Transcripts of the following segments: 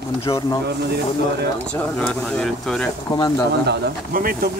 Buongiorno. Buongiorno direttore. Buongiorno direttore. Com'è andata? Momento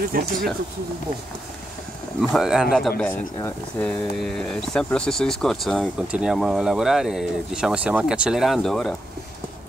È andata bene, è sempre lo stesso discorso, noi continuiamo a lavorare, diciamo stiamo anche accelerando ora,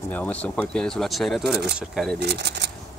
abbiamo messo un po' il piede sull'acceleratore per cercare di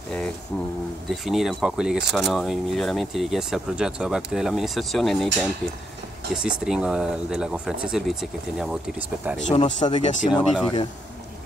eh, definire un po' quelli che sono i miglioramenti richiesti al progetto da parte dell'amministrazione nei tempi che si stringono della conferenza di servizi e che intendiamo tutti rispettare. Sono Quindi state chieste modifiche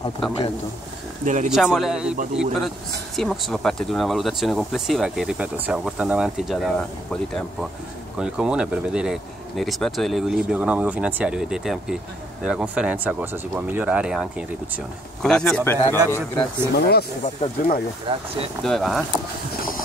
al No, progetto? Della Diciamo, riduzione le- il, il sì, ma questo fa parte di una valutazione complessiva che, ripeto, stiamo portando avanti già da un po' di tempo con il Comune per vedere nel rispetto dell'equilibrio economico-finanziario e dei tempi della conferenza cosa si può migliorare anche in riduzione. Cosa si Grazie. aspetta? Grazie, grazie. Ma non la si fatta a gennaio? Grazie. Dove va?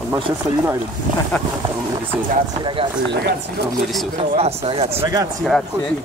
Al Manchester United. Non mi risulta. Grazie ragazzi. Non mi risulta. Basta ragazzi. Ragazzi, Grazie.